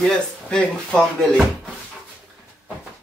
Yes, Peng family.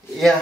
Yeah.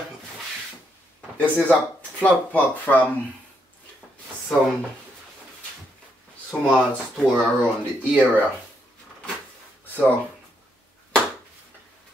This is a flat pack from some small store around the area. So,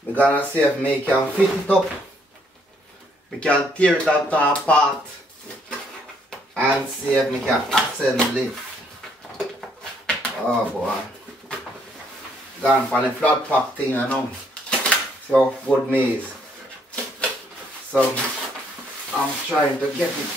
we're gonna see if we can fit it up we can tear it up apart and see if we can assemble it oh boy. Gone for the flat pack thing you know. So good maize so I'm trying to get it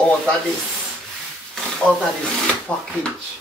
out of this out of this package.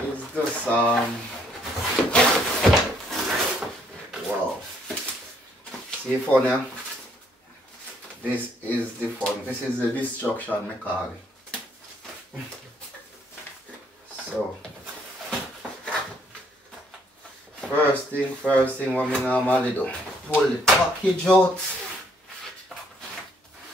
It's just um wow see for now. This is the fun this is the destruction me call. It so first thing first thing what me normally do pull the package out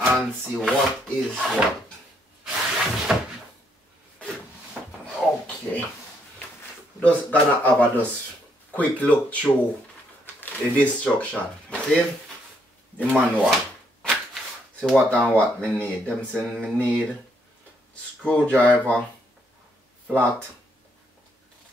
and see what is what okay just just quick look through the destruction see? The manual. See what and what me need? Them say me need screwdriver flat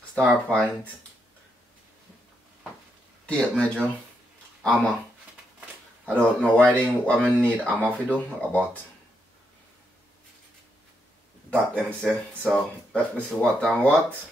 star point tape measure hammer. I don't know why they what I need hammer for do but that them say. So let me see what and what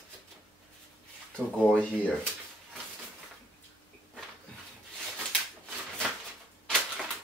to go here.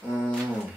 Mm.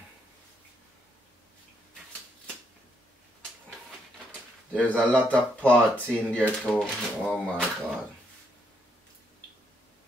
there's a lot of parts in there too. Oh my god.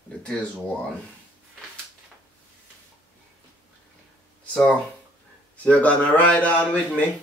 It is one. So so you're gonna ride on with me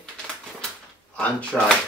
and try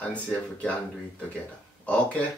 and see if we can do it together. Okay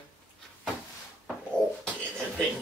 okay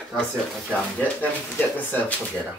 okay see if we can get them get themselves together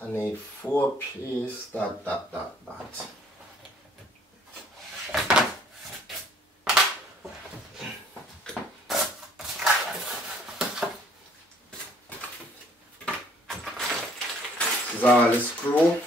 I need four piece that that that that This is all the screw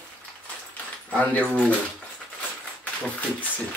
and the rule to fix it.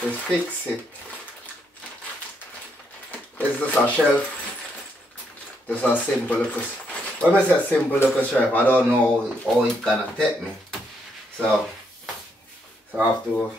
To fix it. This is a shelf. This is a simple little when I say simple little shelf, I don't know how it gonna take me. So so I have to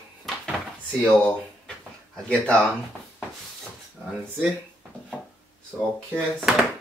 see how I get on and see. So okay, so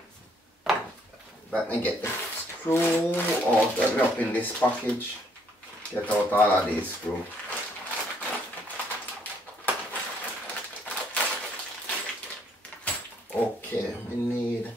let me get the screw out, let me open this package, get out all of these screws. Okay, we need,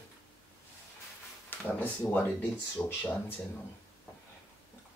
let me see what the instructions you know.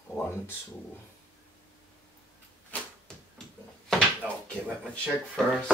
One, two. Okay, let me check first.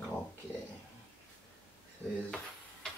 Okay. It's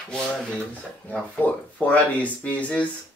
four of these. Yeah, four four of these pieces.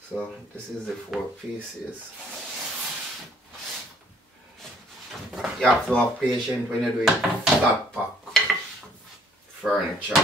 So this is the four pieces. You have to have patience when you're doing flat pack furniture.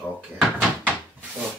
Okay. So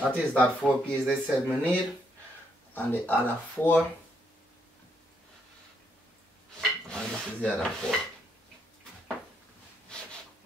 that is that four piece they said we need. And the other four. And this is the other four.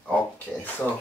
Okay, so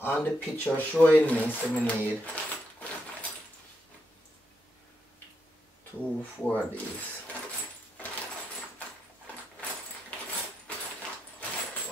on the picture showing me, so we need two, four of these.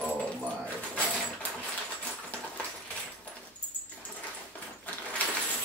Oh my god.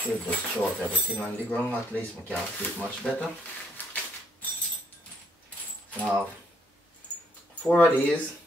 Should just short everything on the ground, at least we can see it much better. Now, four of these.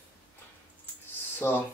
So,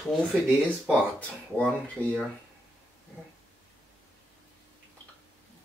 two for this part, one for here.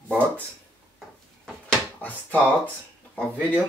But, I start a video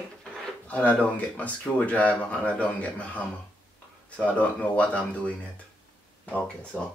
and I don't get my screwdriver and I don't get my hammer. So I don't know what I'm doing yet. Okay, so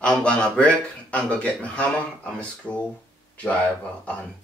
I'm gonna break, I'm gonna get my hammer and my screwdriver and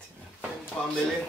family.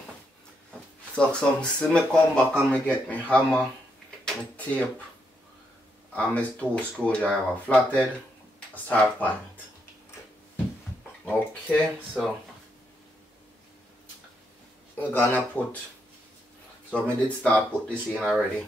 So some see me come back and me get my hammer, tape and my two screwdriver flatted, start it. Okay, so we're gonna put so I did start put this in already.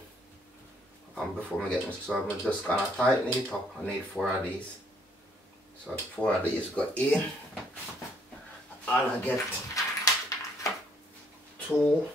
Um, before I get this so I'm just gonna tighten it up I need four of these. So four of these go in. And I get two.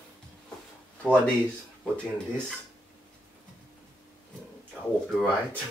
Two of these put in this Hope you're right.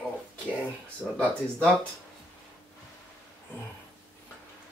Okay so that is that.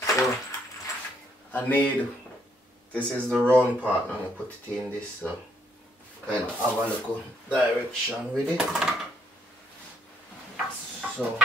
So I need this is the round part. I'm gonna put it in this so kind of have a direction with it. So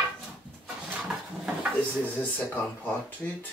this is the second part to it.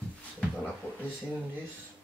So I'm gonna put this in this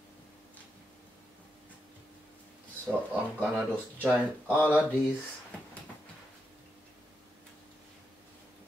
so I'm gonna just join all of these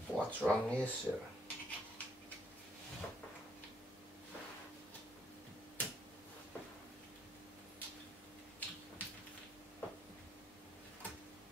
what's wrong here sir?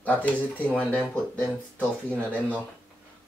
That is the thing when them put them stuff in and them now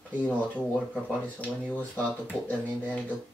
clean out your wall properly so when you start to put them in then it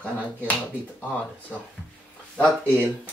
kind of get a bit hard so. That in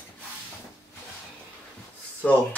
so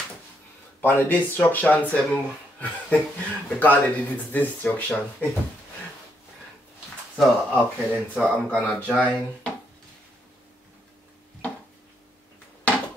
on the destruction um, because it is destruction. So okay then so I'm gonna join.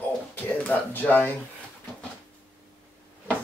Okay that join.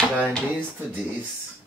Join this to this.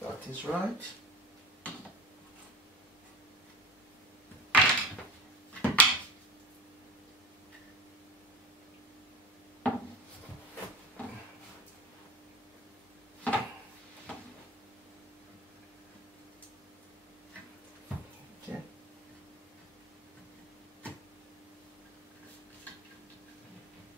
That is right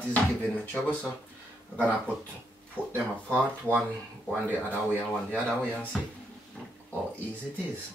that is giving me trouble so I'm gonna put put them apart one one the other way and one the other way and see how easy it is.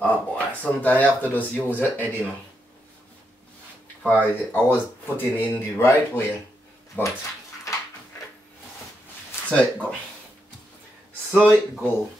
Oh boy sometimes you have to just use your head you know. I, was putting in the right way but so it go so it go.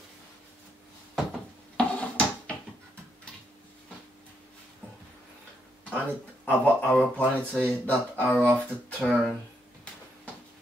And it arrow upon it say that arrow have to turn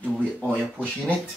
the way how you're pushing it?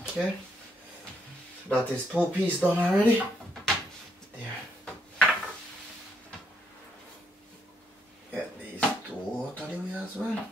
Okay. So that is two piece done already. There. Get these two out of the way as well.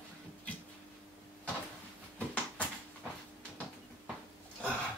Ah.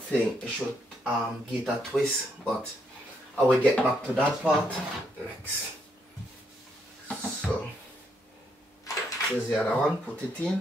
Thing it should um, get a twist but I will get back to that part. Next so here's the other one put it in.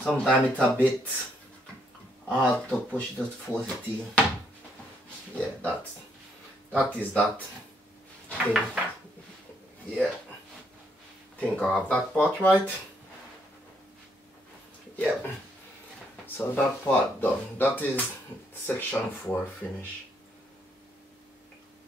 Sometimes it's a bit hard to push to force it in yeah that that is that thing. Yeah think I have that part right? Yep so that part done. That is section 4 finish.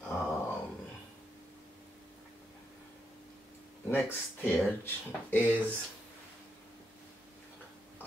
Um, next stage is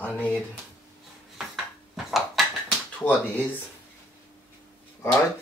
I need two of these right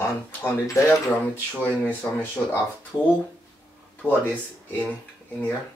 and on the diagram it's showing me so I should have two pour this in in here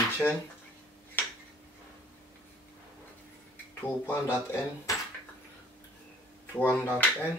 each two on that end, two on that end.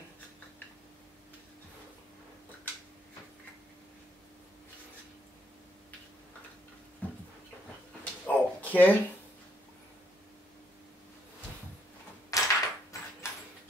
Okay.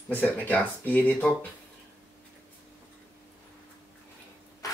I said I can speed it up.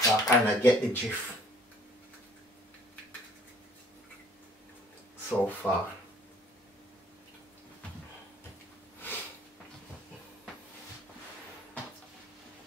So I kind of get the drift. So far.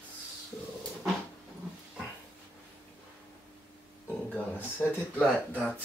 So I'm gonna set it like that.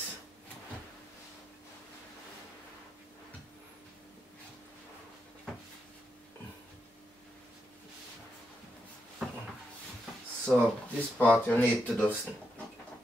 So this part you need to just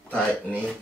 tighten it.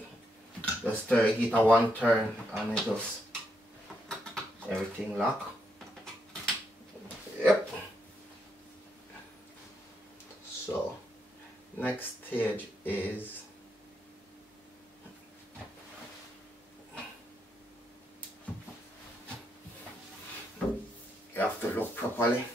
Just uh, turn it a one turn and it just everything lock. Yep. So next stage is you have to look properly.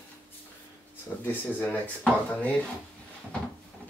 So this is the next part I need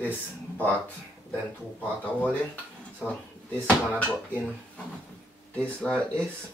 this part then two part of hold so this gonna go in this like this.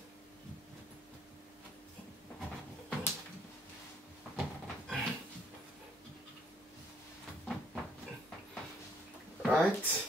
Right.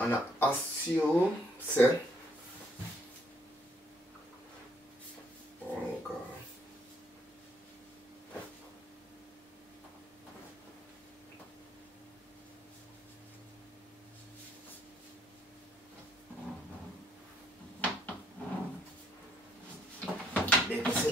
And I assume say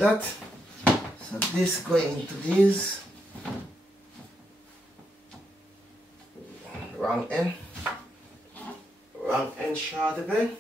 that. So this going into this. Wrong end. Wrong end shot a bit.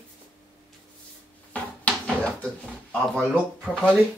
You have to look properly.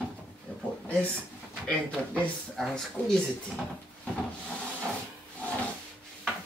You put this into this and squeeze it in.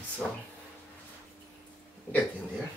So get in there.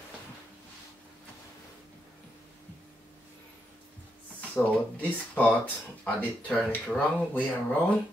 so this part I did turn it wrong way around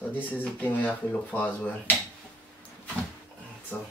so this is the thing we have to look for as well. So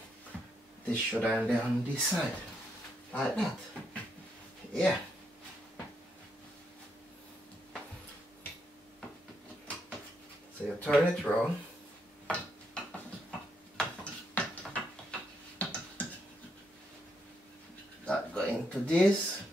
this should end on this side like that. Yeah. So you turn it around that go into this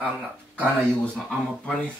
I'm not gonna use my arm upon it.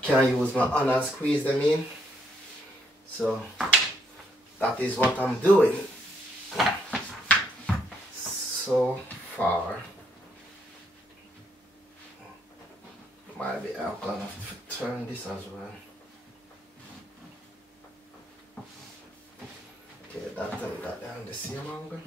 Can use my hand and squeeze them in. So that is what I'm doing so far. Maybe I'm gonna turn this as well. Okay, that time that down the same angle.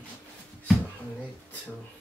So I need to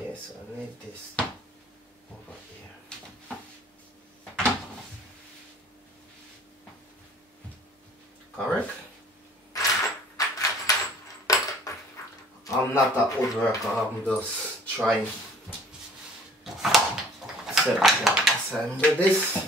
Okay, so I need this over here. Correct? I'm not that a woodworker, I'm just trying to assemble this.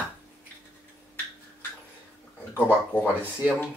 Go back over the same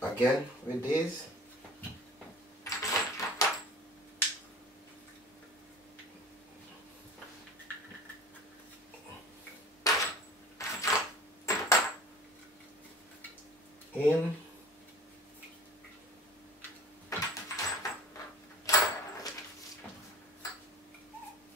again with this. in.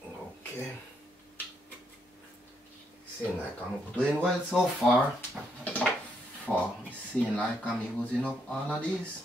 Okay. Seeing like I'm doing well so far. For seeing like I'm using up all of these.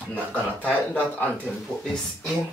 I'm not gonna tighten that until we put this in.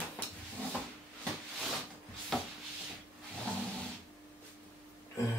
Mm.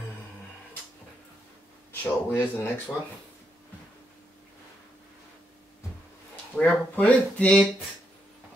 So where's the next one? Where I put it?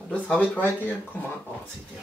I just have it right here. Come on, oh, sit here.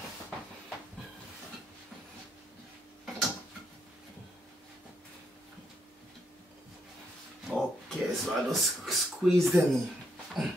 So squeeze them in.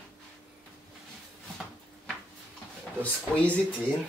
Just squeeze it in.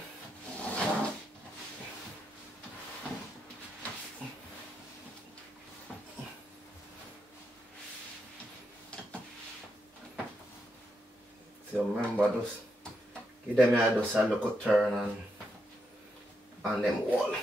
So remember just give them a just a little turn and and them wall.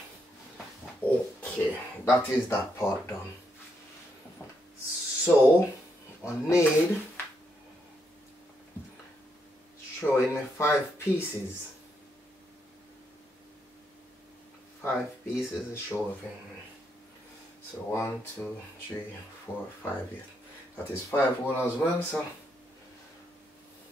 Okay, that is that part done. So I need showing five pieces. Five pieces is showing. So one, two, three, four, five. That is five one as well. So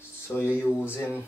so you're using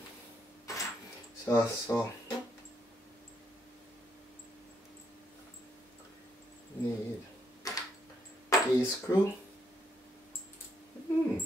so so need a screw. Hmm,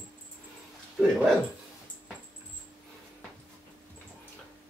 doing well.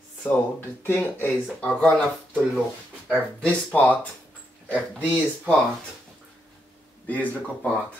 So the thing is, I'm gonna have to look if this part, if this part, this little part,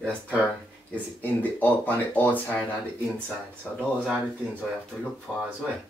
yes, turn is in the up on the outside and the inside. So those are the things I have to look for as well.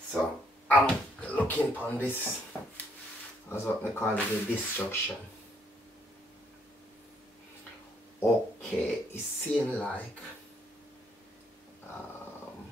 So I'm looking upon this as what we call the destruction. Okay, it seems like um,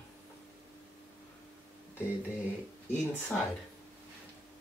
the the inside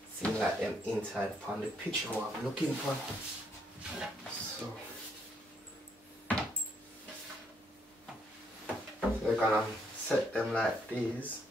seem like them inside upon the picture what I'm looking for. So you can set them like this.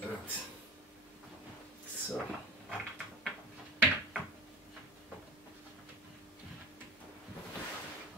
Gonna. So.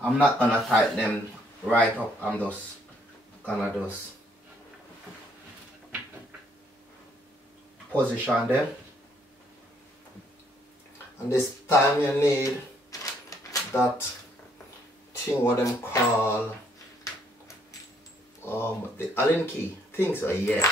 I'm not gonna tighten them right up, I'm just gonna just position them. And this time you need that thing what them call um the Allen key. Things are yeah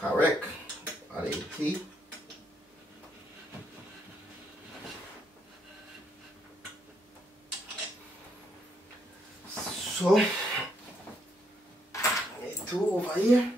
correct. Allen key so two over here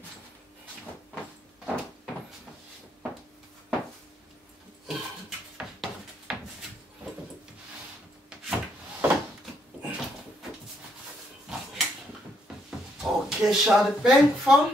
Okay, shot the pen from.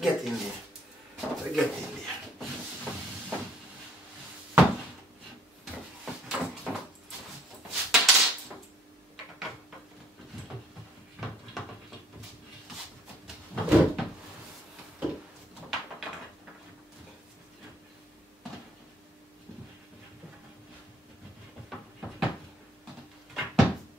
Get in there. Get in there.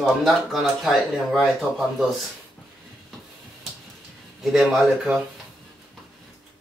So I'm not gonna tighten them right up, I'm just give them a little.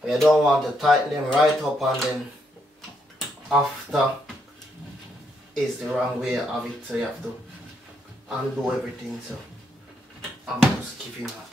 You don't want to tighten them right up and then after is the wrong way of it, so you have to undo everything. So I'm just giving up.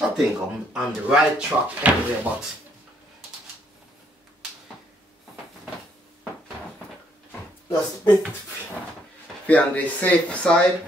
I think I'm on the right track anyway, but just bit be on the safe side.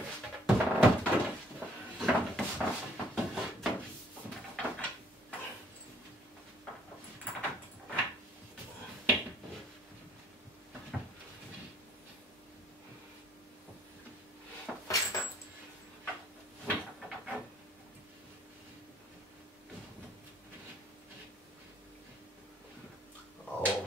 Oh,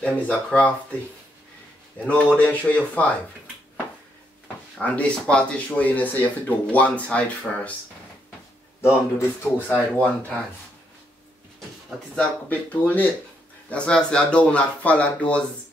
them is a crafty. Know they show you five. And this part is showing you say you have to do one side first. don't do this two side one time. But it's a bit too late. That's why I say I don't not follow those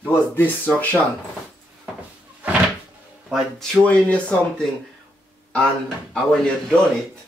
those destruction. By showing you something and, and when you've done it,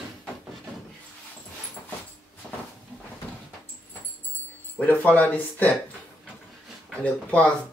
when you follow this step and you pass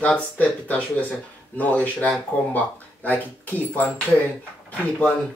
that step, it should say, no, you shouldn't come back. Like keep on turn, keep on,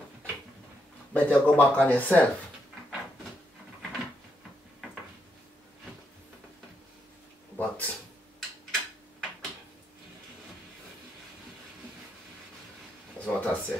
better go back on yourself. But that's what I say.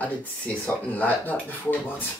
I did see something like that before, but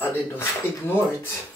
I did just ignore it.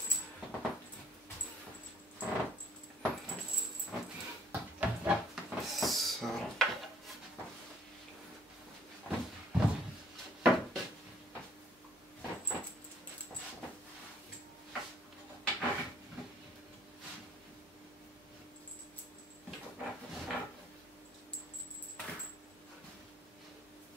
So.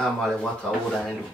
Normally what I would I do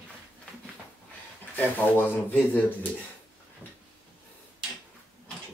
if I wasn't visiting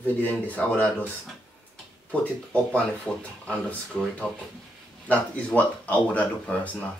videoing this I would have just put it up on the foot and just screw it up. That is what I would have do personally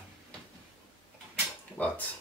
But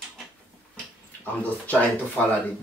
I'm just trying to follow the,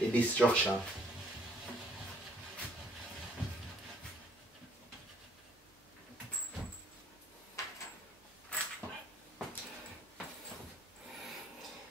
the destruction.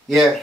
Yeah,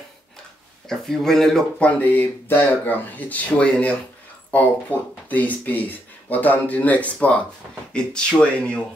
if you really look on the diagram, it's showing you how put these pieces. But on the next part, it's showing you,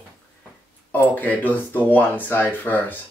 okay, does the one side first.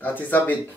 That is a bit,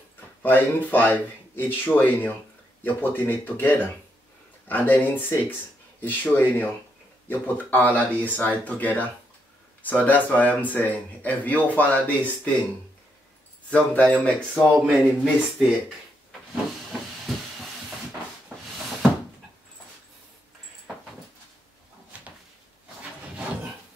but in 5, it's showing you, you're putting it together. And then in 6, it's showing you, you put all of these sides together. So that's why I'm saying, if you follow this thing, sometimes you make so many mistakes.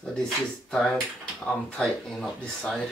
So So this is time I'm tightening up this side.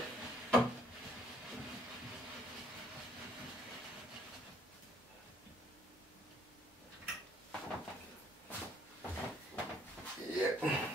Yeah.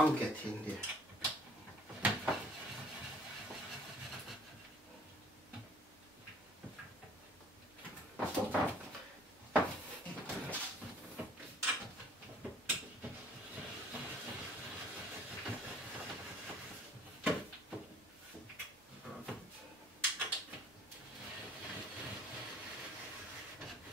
I'm getting there.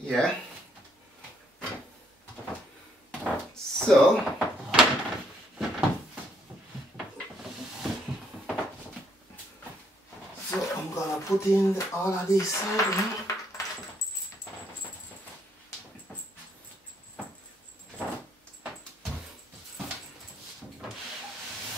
Yeah. So, so I'm gonna put in all of these side now.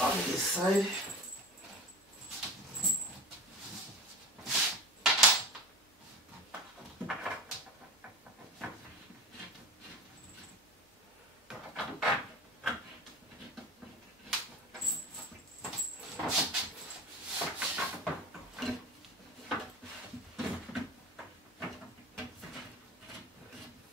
on this side.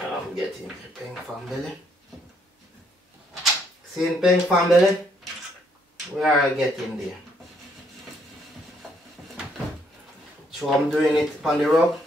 I'm getting the Peng family. Seeing Peng family? We are getting there. So I'm doing it on the rug.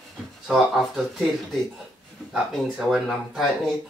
So to tilt it. That means when I'm tightening it,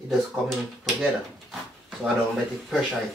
it just coming together. So I don't let it pressure it.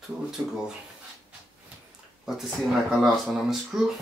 Two to go. But it seems like a last one on the screw.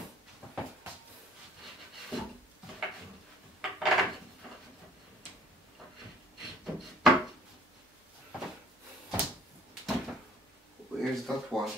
Where's that one?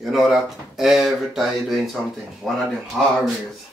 You know that every time you're doing something, one of them horrors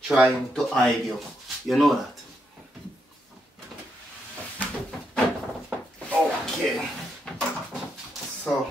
trying to hide you. You know that. Okay. So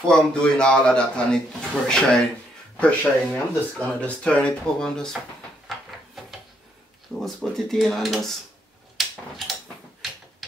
before I'm doing all of that and it pressuring pressuring me, I'm just gonna just turn it over and just just put it in and just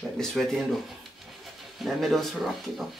let me sweat in though. Let me just wrap it up.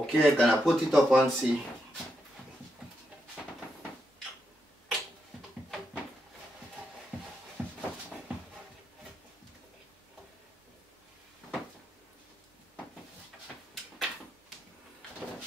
Okay, gonna put it up and see.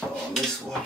Oh, this one.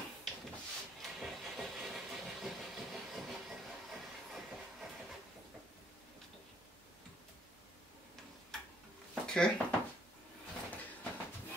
Okay.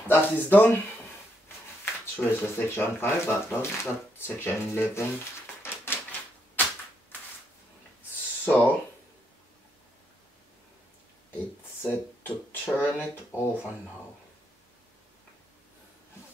That is done. It's section 5 backlog, not section 11. So, it's said to turn it over now.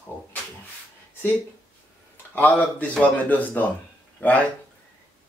Okay. See, all of this what I just done, right?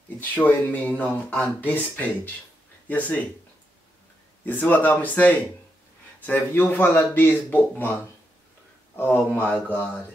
It's showing me now on this page. You see? You see what I'm saying? So if you follow this bookman, oh my God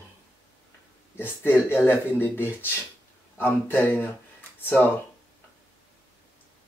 you're still you're left in the ditch. I'm telling you. So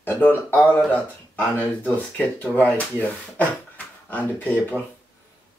I done all of that and I just get to right here on the paper.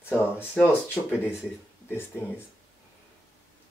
So how stupid this is this thing is.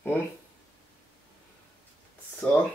Hmm? So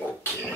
okay.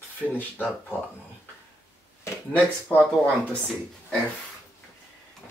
Finish that part now. Next part I want to see if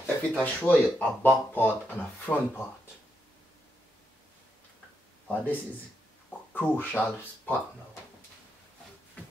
if it will show you a back part and a front part uh, this is crucial spot now.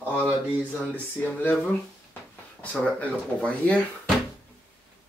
All of these on the same level. So me look over here.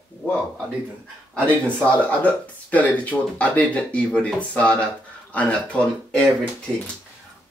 Wow I didn't I didn't saw that. I don't tell you the truth. I didn't even saw that. And I turned everything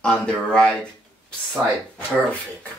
on the right side. Perfect.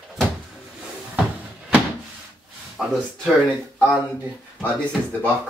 I just turn it the, uh, this is the back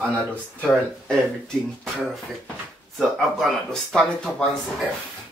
and I just turn everything perfect. So I'm gonna just stand it up and sniff.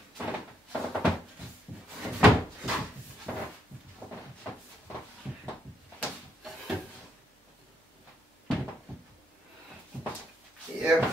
Yeah.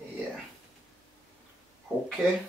Yeah. Okay.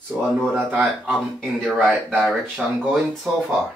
So I know that I am in the right direction going so far.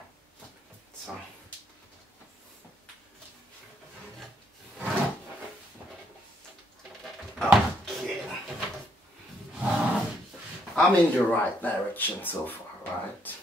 I'm in the right direction so far, right?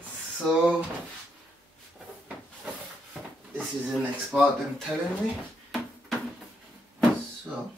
So, this is the next part I'm telling me. So,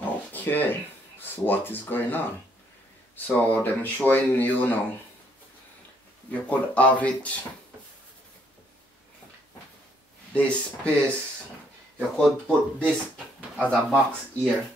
okay, so what is going on? So, them showing you now, you could have it this space you could put this as a box here.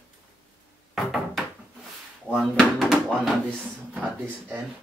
One one at this at this end.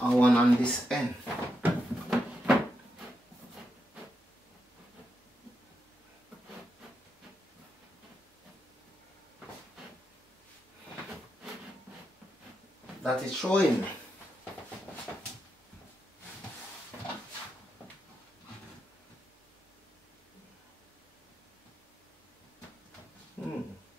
And one on this end. That is showing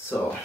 So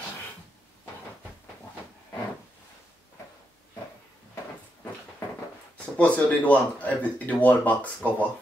suppose you did want every the wall box cover.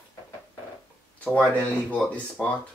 So why then leave out this part?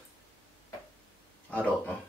I don't know.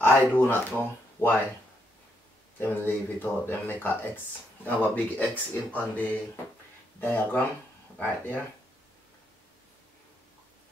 I do not know why them leave it out, them make a X. have a big X in on the diagram right there.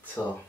So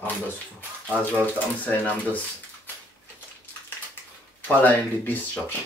I'm just as well I'm saying I'm just following the destruction.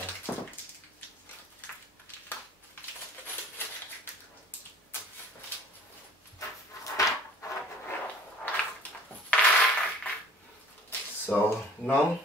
So now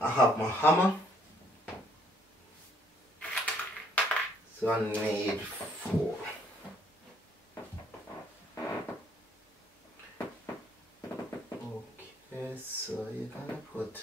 I have my hammer. So I need four. Okay, so you're gonna put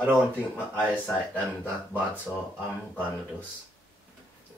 I don't think my eyesight am that bad, so I'm gonna just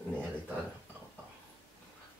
nail it.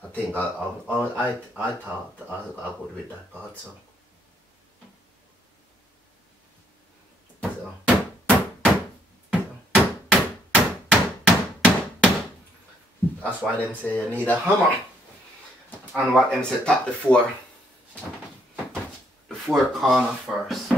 I think I I I, I thought I I good with that part, so. So. That's why them say you need a hammer. And what them say tap the four the four corner first.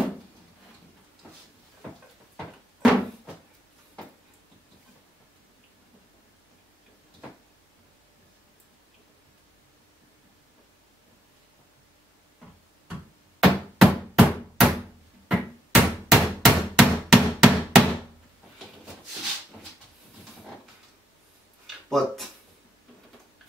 But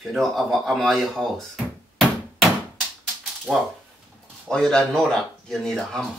you don't have a hammer in your house, well, or you don't know that you need a hammer.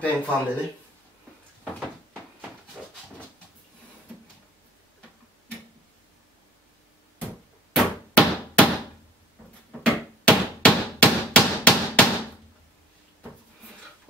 Peng family. Eh?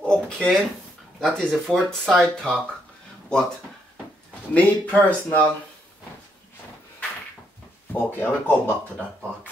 okay that is the fourth side talk. But me personal. Okay I will come back to that part.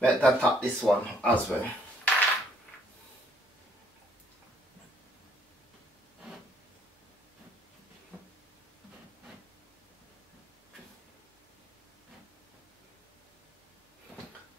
Let that talk this one as well.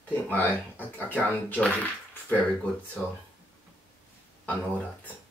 Think my I, I can judge it very good so I know that.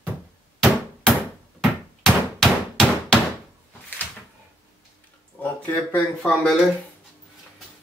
Okay, Peng family.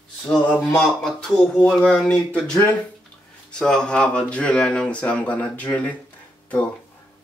So I mark my two hole where I need to drill. So I have a driller now, so I'm gonna drill it to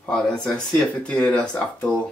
for them say safety you just have to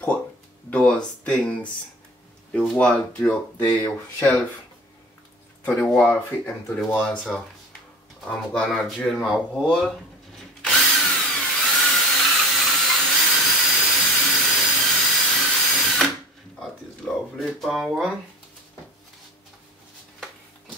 put those things the wall the shelf to the wall, fit them to the wall so I'm gonna drill my hole that is lovely pan one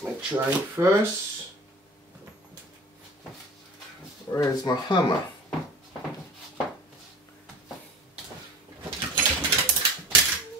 let me try first where is my hammer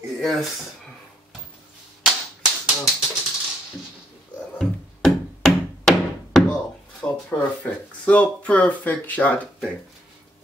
yes Oh, so perfect. So perfect shot thing.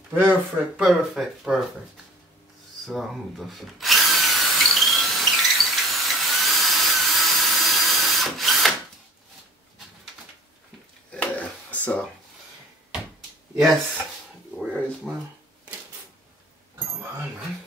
Perfect, perfect, perfect. So I'm just yeah, so yes. Where is my come on man.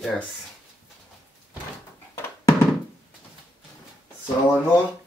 Yes. So I know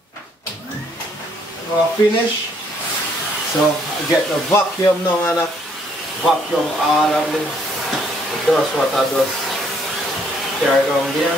I finish. So I get the vacuum now and I vacuum all of the dust what I just carry down here.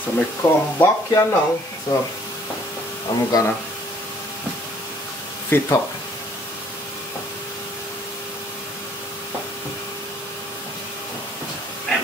So I come back here now. So I'm gonna fit up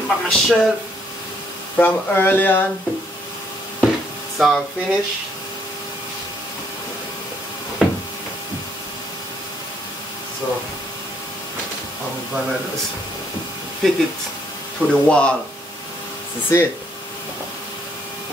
remember my shelf from early on. So I'm. So I'm gonna just fit it to the wall. See it?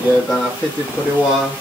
You're gonna fit it to the wall.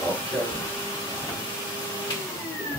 Okay.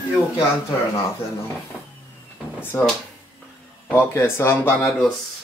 You can turn off you know. So okay, so I'm gonna just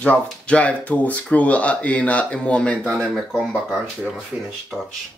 drive, drive to screw in at the moment and then I come back and show you my finished touch.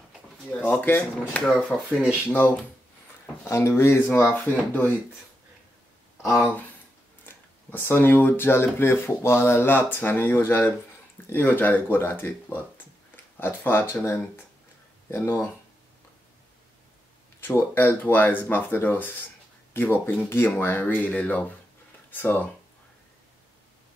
Yes, okay, this is my sure for finish now. And the reason why I finish do it, um, my son usually play football a lot and he usually, he usually good at it, but unfortunately, you know, through health wise, I have to just give up in game where I really love. So,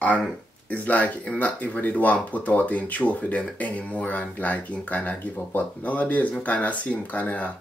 and it's like him not even did want put out in trophy them anymore and like him kinda give up. But nowadays I kinda see him kinda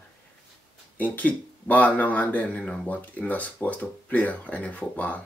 in kick ball now and then, you know, but he's not supposed to play any football.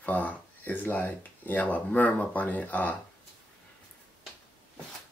For it's like he have a murmur upon his heart.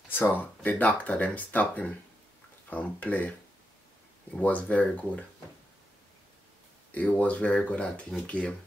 So the doctor them stop him from play. He was very good. He was very good at in game.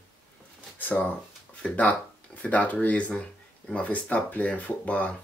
So for that for that reason, he have to stop playing football.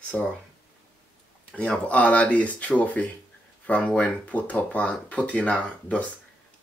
So, he have all of these trophy from when put up and put in a just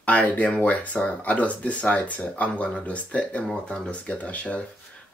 hide them way. So I just decide I'm gonna just take them out and just get a shelf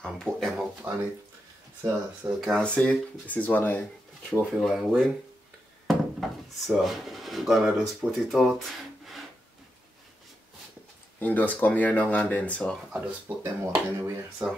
and put them up on it. So so you can see this is one the trophy I win. So I'm gonna just put it out he just come here now and then so I just put them out anyway so.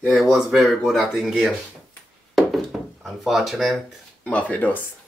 Yeah it was very good at in game. Unfortunate Murphy just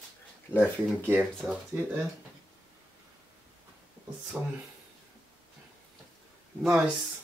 left in game so see eh. there some nice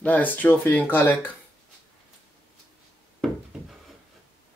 nice trophy in collect.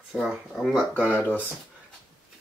So I'm not gonna just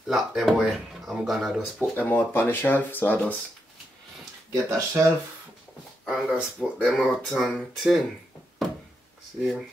lock them away. I'm gonna just put them out on the shelf so I just get a shelf and just put them out on tin. See,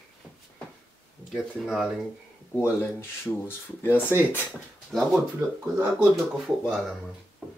getting all in golden shoes. You see it? It's a good look, it's a good look of footballer, man.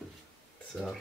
So,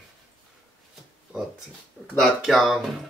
but that can,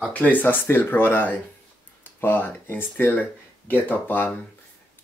at least I still proud of him. But he still get up and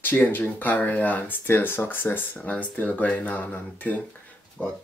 changing career and still success and still going on and thing. But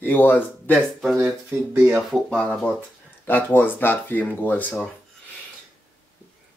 he was desperate to be a footballer, but that was that film goal so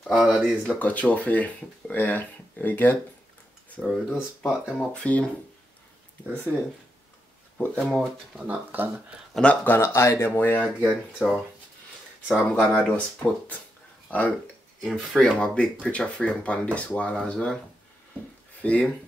all of these look a trophy yeah, we get so we just pack them up him You see? Put them out. I'm not gonna I'm not gonna hide them away again. So so I'm gonna just put uh, in frame a big picture frame on this wall as well. Frame.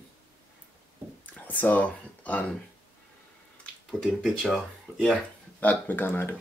So and put in picture. Yeah, that we gonna do.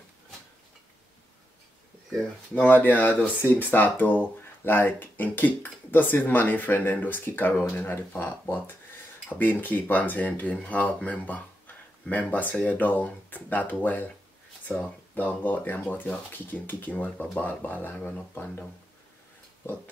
Yeah. Nowadays I just see him start to like in kick. Just his money friend and just kick around in the park. But I've been keep on saying to him, oh remember, remember say you don't that well. So don't go out there about you kicking, kicking well for ball, ball and run up and down. But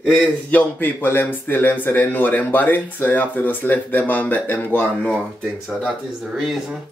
it's young people them still them say they know them body. So you have to just left them and let them go and know things. So that is the reason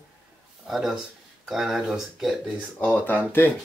I just kinda just get this out and thing.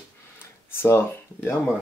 So yeah man.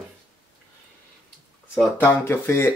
So thank you for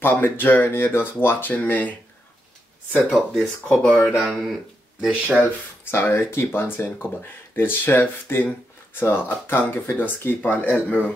for my journey just watching me set up this cupboard and the shelf. Sorry, I keep on saying cupboard. The shelf thing. So I thank you for just keep on help me.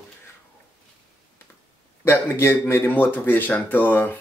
Let me give me the motivation to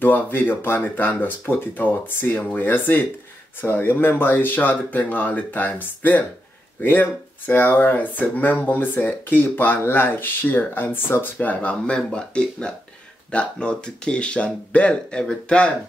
do a video on it and just put it out same way. See it? So you remember it's Shortypeng all the time still. Yeah? So alright, so remember me say keep on like, share and subscribe and remember hit that, that notification bell every time.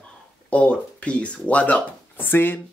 Out peace. What up? See? Do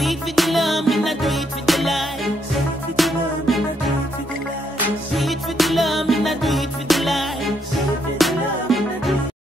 it for the love, me not do it for the likes. Do it for the love, me not do it for the likes.